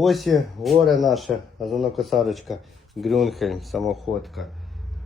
Ось і горе наше, газонокосарочка, Грюнхельм, самоходка.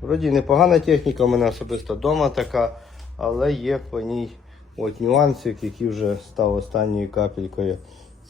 Вроді непогана техніка, у мене особисто вдома така, але є по ній от нюансик, який вже став останньою капелькою.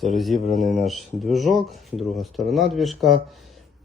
Це розібраний наш движок, друга сторона движка.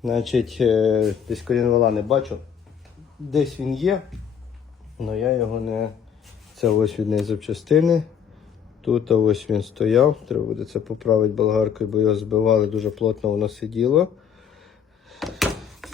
Значить, десь колінвала не бачу. Десь він є, але я його не. Це ось від неї запчастини. Тут ось він стояв, треба буде це поправити болгаркою, бо його збивали, дуже плотно воно сиділо.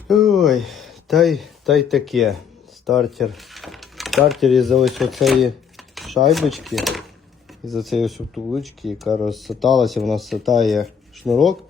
Ой, та й, та й таке. Стартер. Стартер із-за ось оцеї шайбочки, із-за цієї втулочки, яка розсаталася, вона сатає шнурок,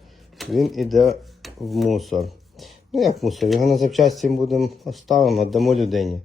він іде в мусор. Ну як мусор? Його на запчасті будемо оставимо, віддамо людині.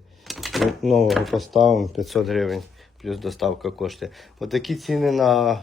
Нового поставимо 500 гривень, плюс доставка коштує. Отакі ціни на,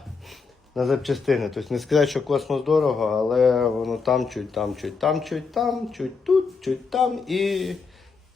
на запчастини. Тобто не сказати, що космос дорого, але воно там чуть, там чуть, там чуть, там, чуть тут, чуть там і,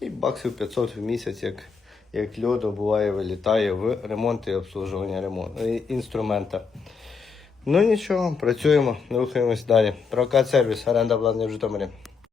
і баксів 500 в місяць, як, як льоду буває, вилітає в ремонт і обслуговування інструмента. Ну нічого, працюємо, рухаємось далі. Прокат сервіс, оренда обладнання в Житомирі.